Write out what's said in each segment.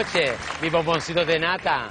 noches, mi bomboncito de nata.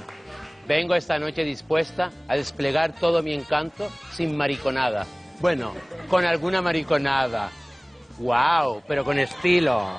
Vengo esta noche dispuesta a desplegar todo mi encanto sin mariconada. Bueno, con alguna mariconada. ¡Wow! Pero con estilo.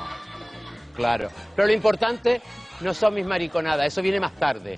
Claro. Pero lo importante no son mis mariconadas, eso viene más tarde.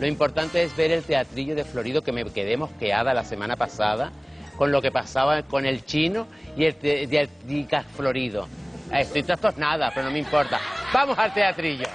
Lo importante es ver el teatrillo de Florido que me quedé mosqueada la semana pasada con lo que pasaba con el chino y el de- de Florido. Estoy trastornada, pero no me importa. Vamos al teatrillo.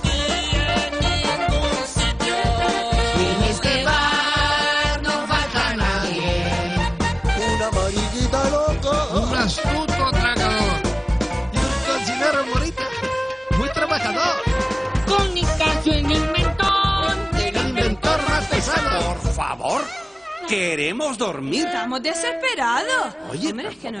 Queremos dormir. Estamos desesperados. Oye, Hombre, es que no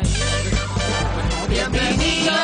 Bienvenidos.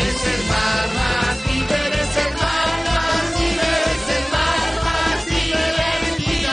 Es el bar más divertido, es el bar más divertido, es el bar más divertido.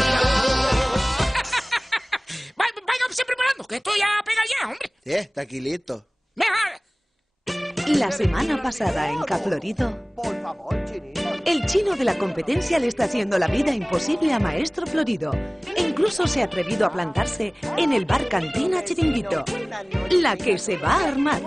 Váyanse preparando, que esto ya pega ya, hombre. Sí, está aquí listo. La semana pasada en Caflorido, el chino de la competencia le está haciendo la vida imposible a Maestro Florido. E incluso se ha atrevido a plantarse en el bar Cantina Chiringuito. La que se va a armar.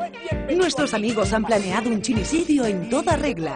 Nuestros amigos han planeado un chinicidio en toda regla.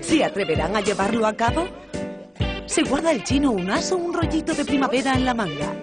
¿Se atreverán a llevarlo a cabo? Se guarda el chino un aso un rollito de primavera en la manga.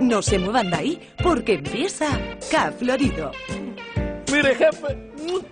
No se muevan de ahí porque empieza Caflorido. Mire, jefe,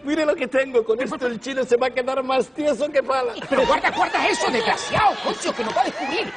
mire lo que tengo. Con esto el chino se va a quedar más tieso que pala. Pero guarda, guarda eso, desgraciado, coño, que nos va a descubrir.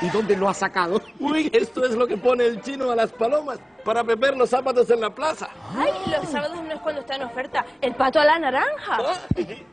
¿Y dónde lo ha sacado? Uy, esto es lo que pone el chino a las palomas para beber los sábados en la plaza. Ay, los sábados no es cuando está en oferta. El pato a la naranja.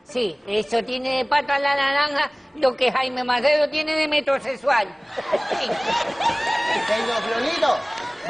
Sí, eso tiene de pato a la naranja lo que Jaime Macedo tiene de metrosexual. Señor Florido,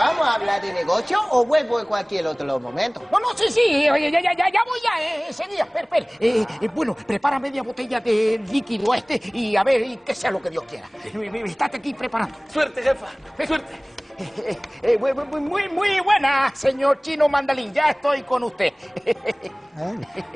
¿vamos a hablar de negocio o vuelvo en cualquier otro momento? No, no, sí, sí, oye, ya, ya, ya, ya voy ya, eh, ese día, espera, espera. Eh, eh, bueno, prepara media botella de líquido este y a ver, y que sea lo que Dios quiera. Eh, Estate aquí preparando. Suerte, jefa, suerte. Eh, eh, muy, muy, muy, muy buena, señor Chino Mandalín, ya estoy con usted.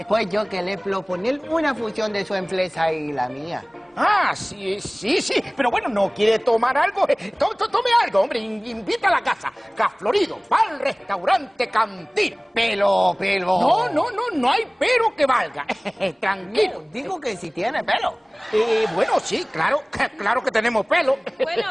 Pues yo que le proponer una fusión de su empresa y la mía. Ah, sí, sí, sí, pero bueno, ¿no quiere tomar algo? Eh, to- to- tome algo, hombre, in- invita a la casa, Caflorido, va al restaurante Cantil. Pelo, pelo. No, no, no, no hay pero que valga. Tranquilo. No, digo que si tiene pelo. Eh, bueno, sí, claro, claro que tenemos pelo. Bueno,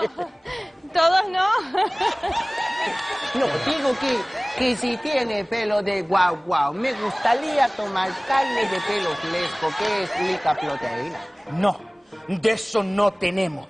todos no. No, digo que, que si tiene pelo de guau guau, me gustaría tomar carne de pelo fresco, que es rica proteína. No, de eso no tenemos.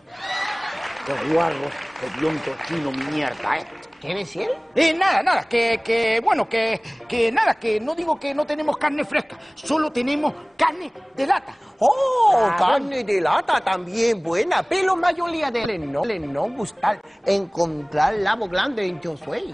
Qué guarro, hediondo chino, mi mierda, ¿eh? ¿Qué decir? Eh, nada, nada, que, que, bueno, que, que nada, que no digo que no tenemos carne fresca, solo tenemos carne de lata. Oh, carne de lata también buena, pero mayoría de les no, les no gustar encontrar lavo grande en Josué.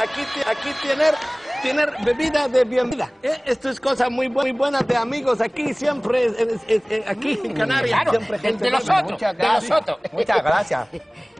Aquí, aquí tener, tener bebida de bienvenida. Eh, Esto es cosa muy, bu- muy buena de amigos. Aquí siempre, es- es- es- es- aquí en Canarias, claro, siempre gente de los otros. De. Muchas gracias.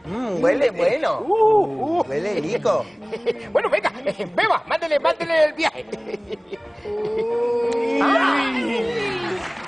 Mm, huele bueno. Uh, uh. Huele rico. Bueno, venga, eh, beba, mándele, mándele el viaje.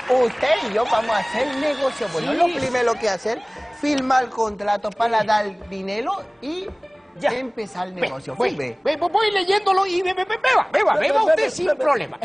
Usted y yo vamos a hacer negocio. Bueno, lo primero que hacer, firmar contrato para dar dinero y Ya. empezar el negocio. Voy, Firme. voy, voy leyéndolo y be- be- be- beba, beba, beba usted sin problema.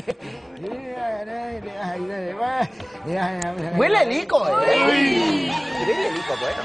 Huele rico, ¿eh? Huele rico, bueno.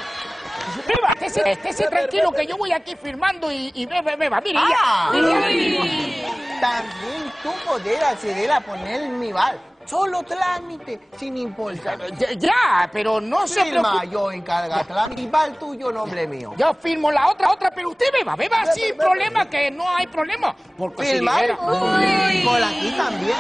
Beba, estése, estése tranquilo que yo voy aquí firmando y, y beba, beba. Mire, Ah. ya, mire, También tú poder acceder a poner mi bar. Solo trámite, sin importar. ya, ya, pero no se Firma, preocupe. yo encarga trámite. Y bar tuyo, nombre mío. Yo firmo la otra, otra, pero usted beba, beba sin problema, que no hay problema. Porque si Firmar dijera- por aquí también.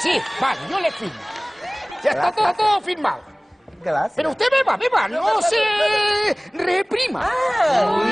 Sí, vale, yo le firmo. Ya está todo, todo firmado. Gracias. Pero usted beba, beba, no se reprima. Ah,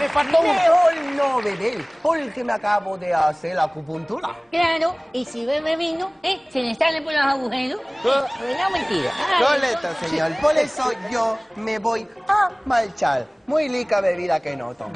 Me faltó uno. mejor no beber, porque me acabo de hacer la acupuntura. Claro, y si bebe vino, ¿eh? se le sale por los agujeros. Ah. Eh, no, mentira. Ay, Correcto, señor. Por eso yo me voy a marchar. Muy rica bebida que noto.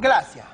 Gracias.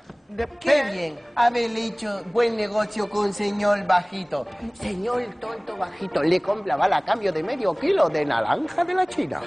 Qué bien haber hecho buen negocio con señor Bajito. Señor tonto Bajito, le compraba a cambio de medio kilo de naranja de la China.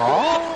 Oh.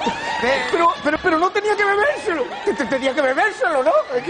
Pero, pero, pero no tenía que bebérselo. Te- te- Tenía que bebérselo, ¿no? Te-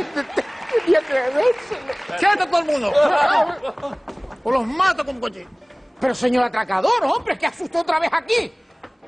Tenía que bebérselo. ¡Siéntate todo el mundo! O los mato con coche. Pero señor atracador, hombre, ¿qué asustó otra vez aquí?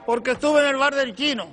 Porque estuve en el bar del chino.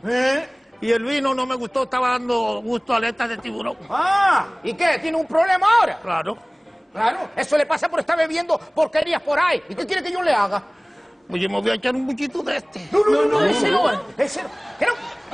Y el vino no me gustó, estaba dando gusto a aletas de tiburón. Ah, ¿y qué? ¿Tiene un problema ahora? Claro. Claro, eso le pasa por estar bebiendo porquerías por ahí. ¿Y qué quiere que yo le haga? Oye, me voy a echar un buchito de este. No, no, no, ese no, ese no. Que no,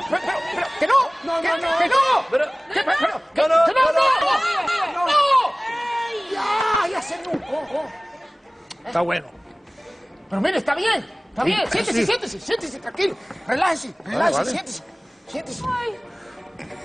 pero, pero, que no, que no, que no. Pero, que, pero, que, que no, no, no, no. Ya, ya se nuco. Está bueno. Pero mire, está bien, está bien. Siéntese, siéntese, siéntese, tranquilo. Relájese, relájese, vale. siéntese, siéntese.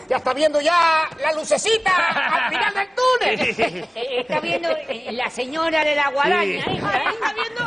Ya está viendo ya la lucecita al final del túnel. Está viendo la señora de la guadaña, ¿eh? Está viendo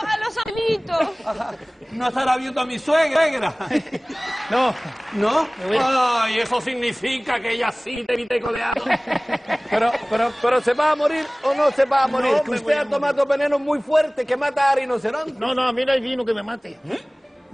No estará viendo a mi suegra. No. ¿No? Ay, eso significa que ella sí te evite coleado. Pero, pero, pero ¿se va a morir o no se va a morir? No, que usted ha tomado veneno muy fuerte que mata a rinoceronte. No, no, a mí no hay vino que me mate.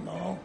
No.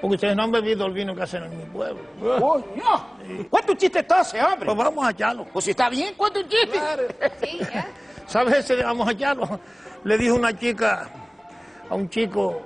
Porque ustedes no han bebido el vino que hacen en mi pueblo. ¡Coño! Cuenta un chiste entonces, hombre. Pues vamos a echarlo. Pues si está bien, cuenta un chiste. Sí, ya. ¿Sabes ese de vamos a echarlo? Le dijo una chica a un chico,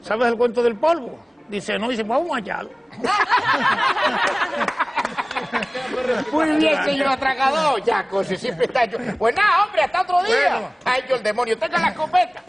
¿sabes el cuento del polvo? Dice, no, dice, pues vamos a echarlo. Muy bien, señor atracador. Ya, cosa siempre está yo. Pues nada, hombre, hasta otro día. Ay, yo el demonio, tenga la escopeta.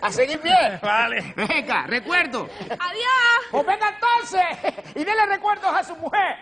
A seguir bien. Vale. Venga, recuerdo. Adiós. Pues venga entonces y dele recuerdos a su mujer.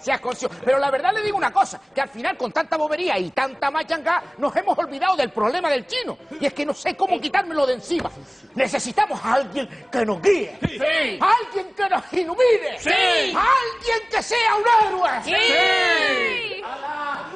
Seas conscio. Pero la verdad le digo una cosa, que al final con tanta bobería y tanta machanga nos hemos olvidado del problema del chino. Y es que no sé cómo quitármelo de encima. Necesitamos a alguien que nos guíe. Sí. Alguien que nos ilumine. Sí. Alguien que sea un héroe. Sí.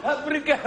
África,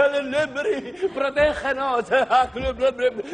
protégenos.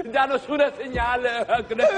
Danos una señal.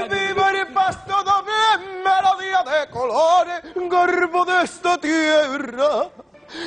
Viva y paz todo bien, melodía de colores, garbo de esta tierra.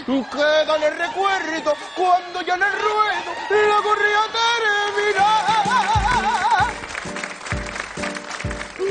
Queda en el recuerdo cuando ya en el ruedo la corría termina.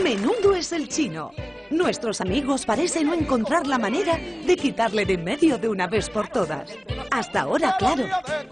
Menudo es el chino. Nuestros amigos parecen no encontrar la manera de quitarle de en medio de una vez por todas. Hasta ahora, claro,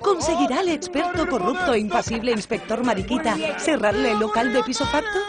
¿conseguirá el experto corrupto e impasible inspector Mariquita cerrarle el local de piso facto?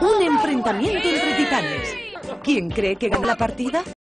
Un enfrentamiento entre titanes. ¿Quién cree que gana la partida?